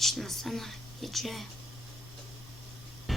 Başlasana gece. Ah,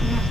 Tamam.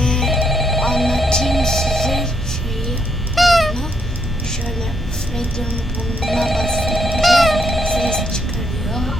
Ee, anlatayım size şeyi. Onu. Şöyle Freddy'nin burnuna basınca ses çıkarıyor.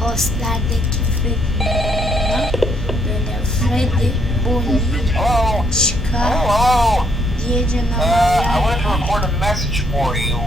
Postlerdeki Freddy'nin böyle Freddy? Chica Hello? diye Uh, I canavarlar wanted to record a message for you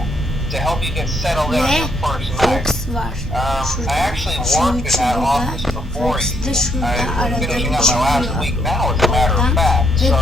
to help you get settled in your first night. Fox var. Um. I actually worked in üçü that office before you. I'm arada finishing up my last çıkıyor. week now, as a matter of fact. So,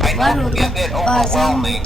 I know it can be a bit overwhelming,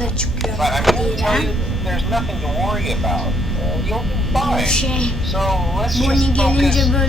but I'm here to tell you there's nothing to worry about. You'll be fine. Şey, So let's just focus on getting you through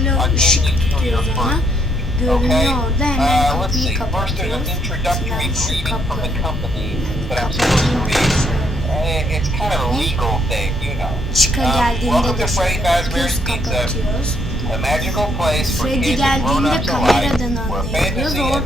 your first Okay. Uh, let's see. First, there's an introductory greeting from the company that I'm supposed to read. Çıka Um, geldiğinde de kapatıyoruz. Freddy geldiğinde kameradan anlayabiliyoruz. O,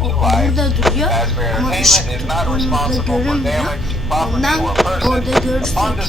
bu, burada duruyor ama ışık for görünmüyor. Ondan orada görürsek damage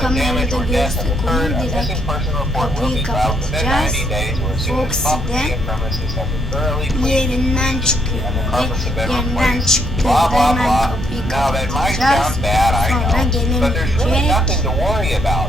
kamerada görürsek onu direkt kapıyı kapatacağız. 90 days or as soon as Foxy property de and premises have been thoroughly cleaned. yerinden çıkıyor böyle. Yerinden çıktığında hemen kapıyı kapatacağız. Sonra gelemeyecek.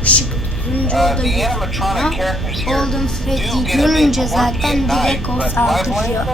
Işık animatronic characters here Golden Freddy görünce zaten direkt o saldırıyor.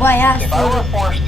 Bayağı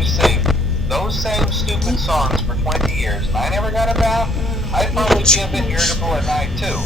sing those same stupid songs for 20 years and I never got a bath, I'd probably be a bit irritable at night too.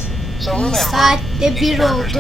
Remember, Saatte bir oldu.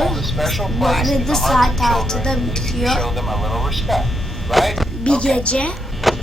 the saat altıda bitiyor. Bir gece.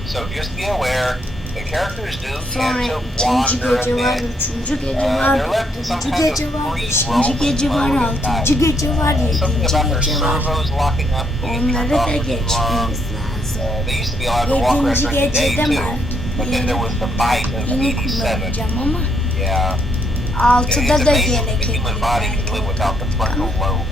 So just be aware, the characters do tend to ikinci wander a gece var, bit. üçüncü gece Uh, var, they're left in some dördüncü kind of gece var, free beşinci roaming gece var, mode at altıncı night. gece var, Something yedinci about their gece var. servos locking up. to get Onları turned da off when you geçmemiz run. lazım. Uh, they used to be allowed to walk around Yedinci during the day gecede too. ben But then there was the bite of yeni 87. kullanacağım ama Yeah. It- altıda It's da amazing the gerekir. human body can live without the frontal lobe,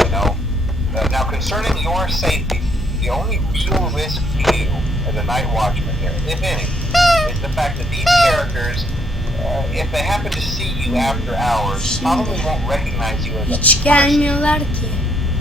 you know? Uh, now concerning your safety, the only real risk to you as a night watchman here, if any, uh, if they happen to see you after hours, probably won't recognize you as a person.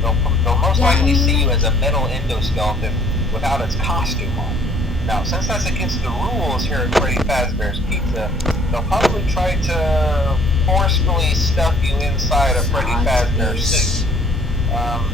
They'll, they'll most likely see you as a metal endoskeleton without its costume on. Now, since that's against the rules here at Freddy Fazbear's Pizza, they'll probably try to forcefully stuff you inside a Freddy Fazbear suit. Um,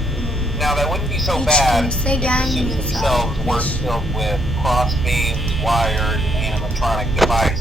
now, that wouldn't be so bad if the suits themselves weren't filled with cross beams, wired, and animatronic devices,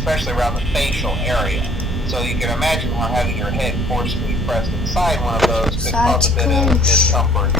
especially around the facial area. So you can imagine how having your head forcefully pressed inside one of those could cause a bit of discomfort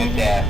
and death.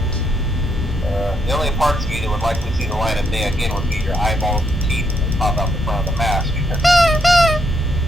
Uh, the only parts of you that would likely see the light of day again would be your eyeballs and teeth that pop out the front of the mask.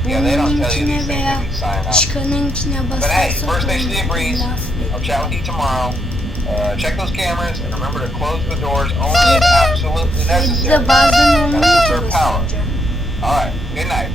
yeah, they don't tell you these things you sign up. But hey, first station of the breeze. I'll chat with you tomorrow. Uh, check those cameras and remember to close the doors only if absolutely necessary. olmuyor ki power. All. Good night.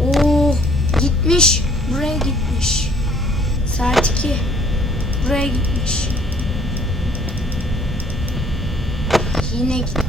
Oo gitmiş. Buraya gitmiş. Saat 2. Buraya gitmiş. Yine gitti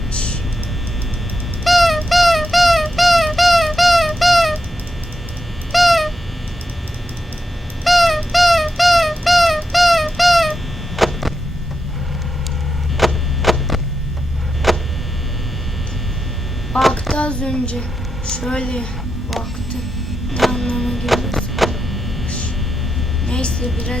Oh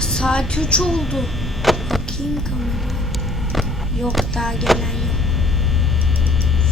saat 3 oldu. Bakayım kameraya. Yok daha gelen yok.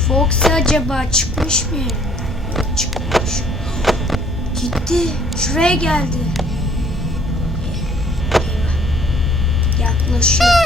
Fox acaba çıkmış mı çıkmış. Gitti. Şuraya geldi. Show.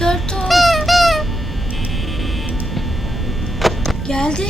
4 oldu. Geldi.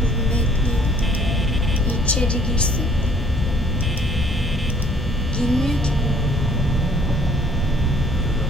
Dur, Bekleyin. İçeri girsin. Girmiyor ki.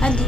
Hadi.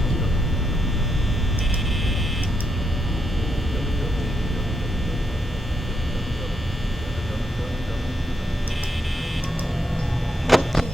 Okey.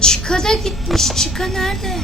Çıka da Çıka nerede?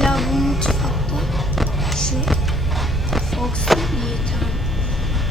Hala bu mutfakta. Şu Fox'u iyi tamam.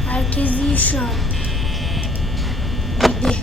Herkes iyi şu an. Gidi.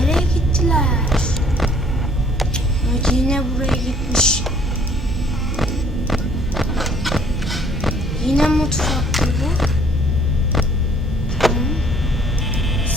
Nereye gittiler? Yine buraya gitmiş. Yine mutfakta bu.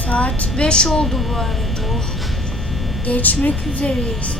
Saat 5 oldu bu arada. Oh. Geçmek üzereyiz.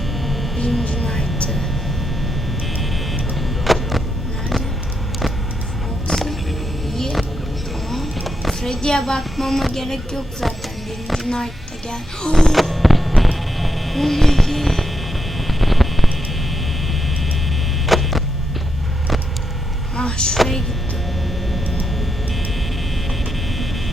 Freddy'ye bakmama gerek yok zaten. Birinci night'ta gel. Oh my god.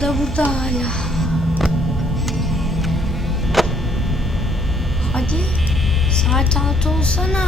Da burada hala. Hadi. Saat altı olsana.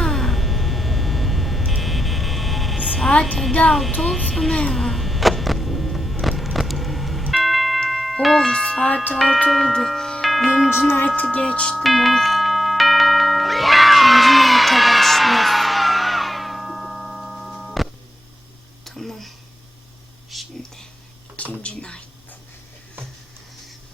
Saat hadi altı olsana ya. Oh saat altı oldu. Birinci night'ı geçtim oh.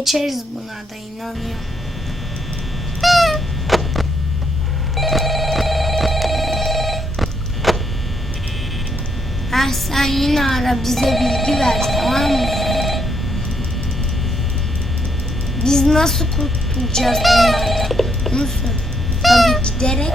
Geçeriz buna da inanıyorum. Ha sen yine ara bize bilgi ver tamam mı? Biz nasıl kurtulacağız bunlardan? Bunu. Tabii giderek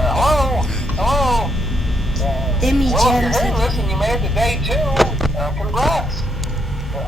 demeyeceğim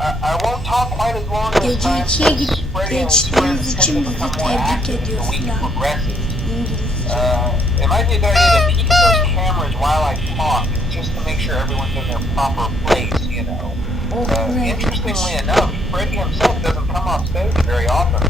I, I won't talk quite as long this Gece time. ikiye git- Spreading and geçtiğiniz spreading için tend to bizi become more tebrik active as the ediyoruz week ya. progresses. İngilizce. Uh, it might be a good idea to peek at those cameras while I talk, just to make sure everyone's in their proper place, you know. Oh Uh, buraya interestingly gitmiş. enough, Freddy himself doesn't come off stage very often.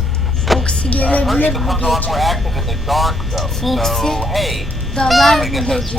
Foxy Uh, Freddy gelebilir bu becomes a lot more gece. active in the dark, though. Foxy? So, hey, Dalar I bu guess that's gece.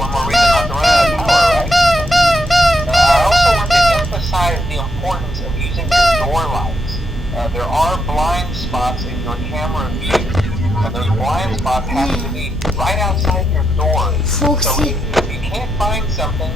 Uh, there are blind spots in your camera view, and those blind spots have to be right outside your door. So Foxy if, if you can't find something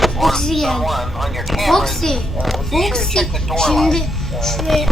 or Foxy someone on your cameras, Foxy, uh, be sure to Foxy. check the door Şimdi light. Uh, şuraya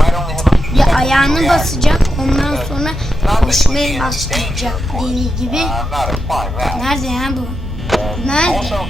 to ayağını basacak ondan sonra that you koşmaya başlayacak deli gibi. Uh. Nerede ya bu? Uh, Nerede? Uh,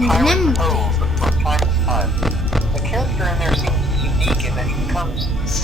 yine Pirate mi?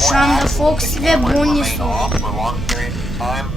Şu anda Fox ve Bonnie remain sordu. off for long periods of time.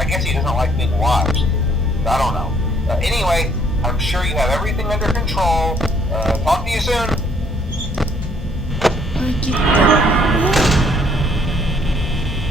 I guess he doesn't like being watched. I don't know. Uh, anyway, I'm sure you have everything under control. Uh, talk to you soon.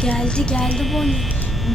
Geldi geldi Bonnie.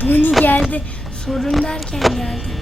Bonnie geldi. Sorun derken geldi.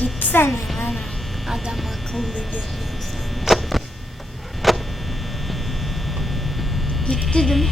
Gitsene hemen. Adam akıllı geliyor sen. Gitti değil mi?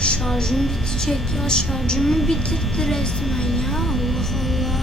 Şarjım bitecek ya. Şarjımı bitirdi resmen ya. Allah Allah.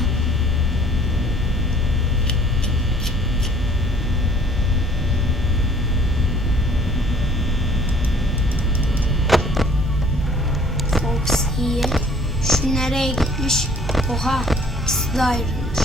Foxy'ye. Şu nereye gitmiş? Oha. ikisi de ayrılmış.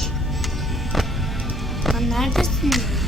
Lan neredesiniz?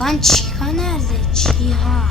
Lan Chica nerede? Chiha.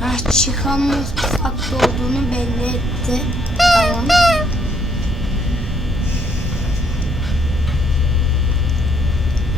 Ha Chica'nın mutfakta olduğunu belli etti. Tamam.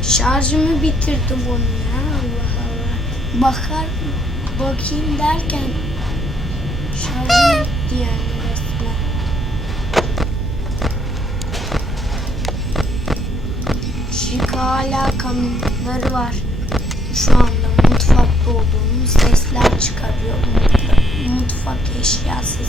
Şarjımı bitirdi bunu ya. Allah Allah. Bakar bakayım derken şarjım bitti yani. Şika hala kanıtları var. Şu anda mutfakta olduğunu sesler çıkarıyor. Mutfak, eşyasız.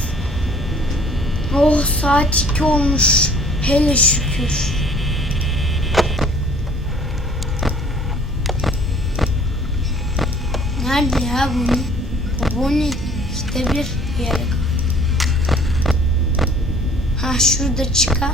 Oh saat 2 olmuş. Hele şükür. Nerede ya bunu? Bu ne? İşte bir yere. Ha şurada çıka.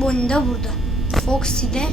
Bonnie de burada. Foxy de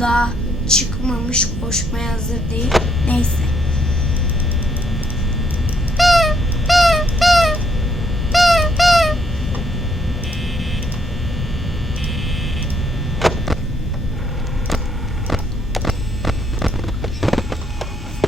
daha çıkmamış koşmaya hazır değil. Neyse.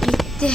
Gitti.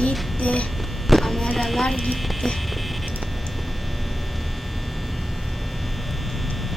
Gitti. Kameralar gitti.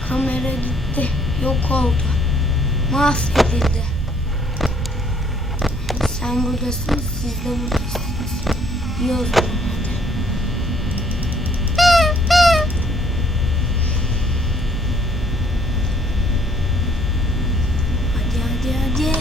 Kamera gitti. Yok oldu. Mahvedildi. Sen buradasın, siz de buradasınız. İyi o zaman hadi. Hadi hadi hadi.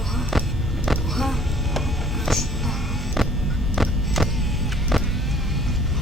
Oha. Oha. Ha şurada.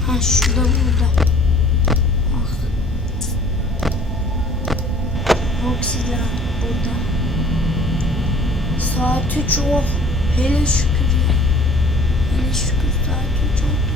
Ha şurada burada. Ah. Oksijen burada. Saat 3 oh. Hele şükür ya. Hele şükür saat 3 oldu.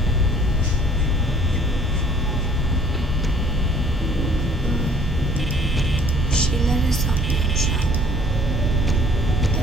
Bir şeyler hesaplıyorum şu an.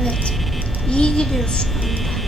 Evet. İyi gidiyoruz şu anda.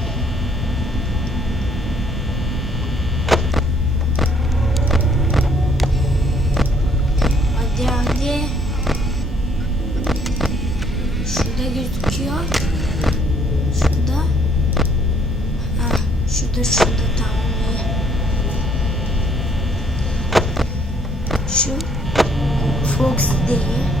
Fox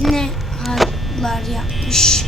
hepsini harplar yapmış.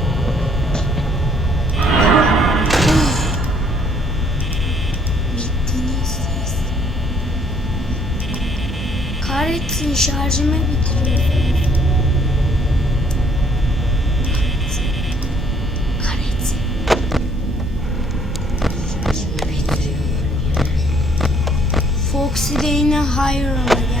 Oksideine hayır olacak.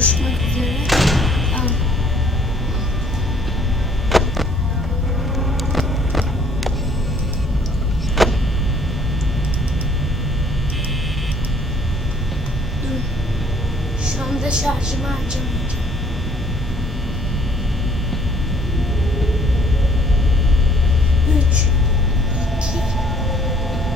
Görüşmek üzere.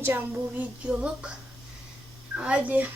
uzatmayacağım bu videoluk. Hadi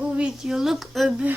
bu videoluk öbür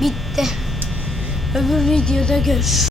bitti. Öbür videoda görüşürüz.